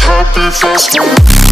happy. Showing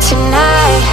tonight.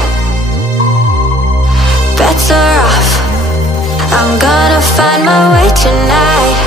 Bets are off. I'm gonna find my way tonight.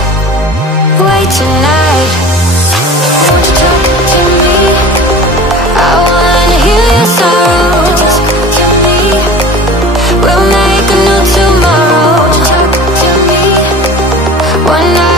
Way tonight. Won't you talk to me? I wanna hear your sorrow. We'll make a new tomorrow. One night.